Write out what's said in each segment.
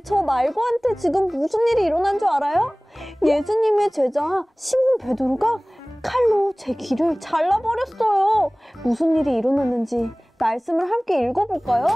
저 말고한테 지금 무슨 일이 일어난 줄 알아요? 예수님의 제자 시몬 베드로가 칼로 제 귀를 잘라버렸어요. 무슨 일이 일어났는지 말씀을 함께 읽어볼까요?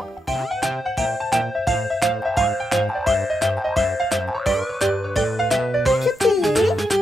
큐티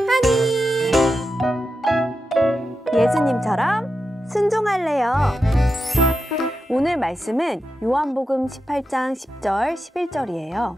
하니 예수님처럼 순종할래요. 오늘 말씀은 요한복음 18장 10절 11절이에요.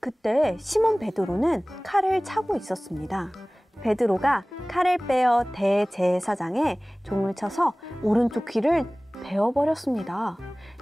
그때 시몬 베드로는 칼을 차고 있었습니다. 베드로가 칼을 빼어 대제사장의 종을 쳐서 오른쪽 귀를 베어버렸습니다.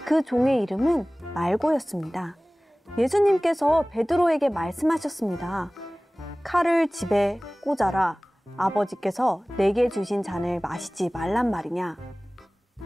그 종의 이름은 말고였습니다. 예수님께서 베드로에게 말씀하셨습니다. 칼을 집에 꽂아라. 아버지께서 내게 주신 잔을 마시지 말란 말이냐.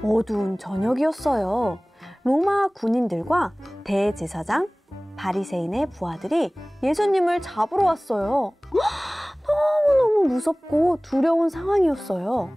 어두운 저녁이었어요. 로마 군인들과 대제사장, 바리새인의 부하들이 예수님을 잡으러 왔어요. 너무너무 무섭고 두려운 상황이었어요.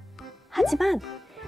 하지만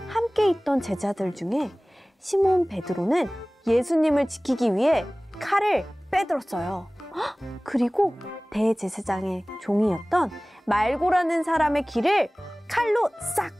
함께 있던 제자들 중에 시몬 베드로는 예수님을 지키기 위해 칼을 빼들었어요. 그리고 대제사장의 종이었던 말고라는 사람의 귀를 칼로 싹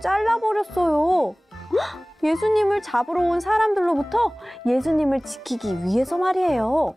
잘라버렸어요. 예수님을 잡으러 온 사람들로부터 예수님을 지키기 위해서 말이에요.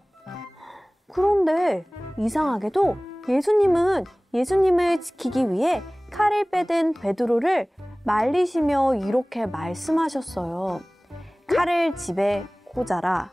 그런데 이상하게도 예수님은 예수님을 지키기 위해 칼을 빼든 베드로를 말리시며 이렇게 말씀하셨어요. 칼을 집에 꽂아라.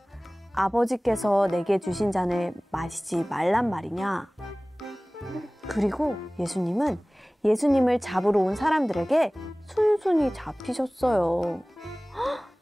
아버지께서 내게 주신 잔을 마시지 말란 말이냐. 그리고 예수님은 예수님을 잡으러 온 사람들에게 순순히 잡히셨어요.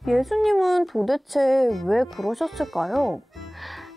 예수님은 도대체 왜 그러셨을까요?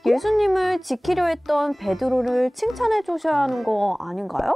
예수님을 지키려 했던 베드로를 칭찬해 주셔야 하는 거 아닌가요?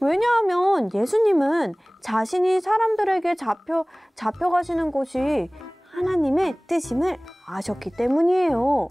왜냐하면 예수님은 자신이 사람들에게 잡혀, 잡혀가시는 것이 하나님의 뜻임을 아셨기 때문이에요.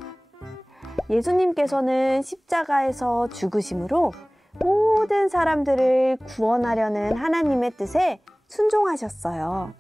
예수님께서는 십자가에서 죽으심으로 모든 사람들을 구원하려는 하나님의 뜻에 순종하셨어요.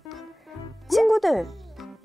친구들,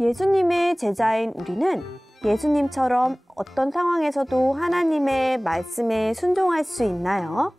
예수님의 제자인 우리는 예수님처럼 어떤 상황에서도 하나님의 말씀에 순종할 수 있나요?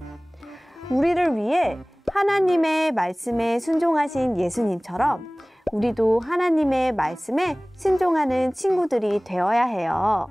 우리를 위해 하나님의 말씀에 순종하신 예수님처럼 우리도 하나님의 말씀에 순종하는 친구들이 되어야 해요.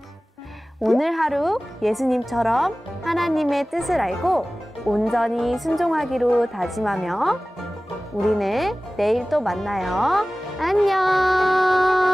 오늘 하루 예수님처럼 하나님의 뜻을 알고 온전히 순종하기로 다짐하며 우리는 내일 또 만나요. 안녕!